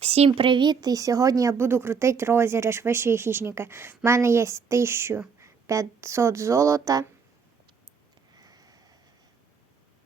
Всім привіт! І сьогодні я буду крутити розіграш вищої хищника. У мене є 1500 золота.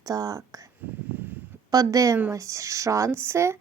Так. Подивимось шанси.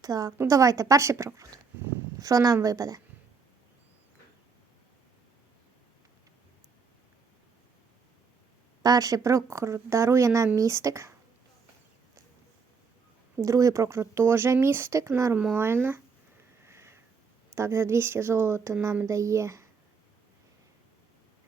Так, ну давайте перший прокрут. Що нам випаде? Перший прокрут дарує нам містик. Другий прокрут теж містик, нормально. Так, за 200 золота нам дає.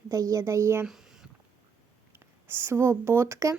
Дає, дає. Свободки.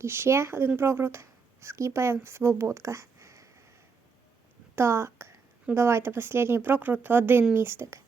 І ще один прокрут. Скіпаємо свободка. Так, давайте останній прокрут, один містик.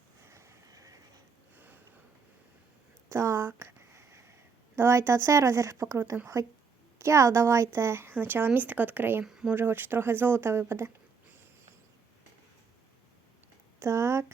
Так. Давайте оцей розрив покрутимо. Хоча давайте спочатку містика відкриємо. Може хоч трохи золота випаде. Так.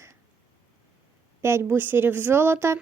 5 бусерів золота.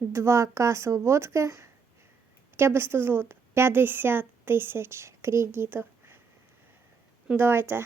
2К свободки. Хоча б 100 золота. 50 тисяч кредитів. Давайте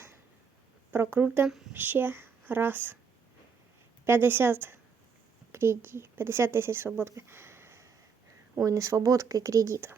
прокрутимо ще раз. 50 кредит. 50 тисяч свободки. Ой, не свободки, кредит.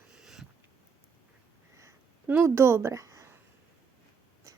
Ну, добре.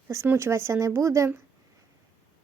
Засмучуватися не будемо.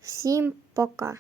Всім пока.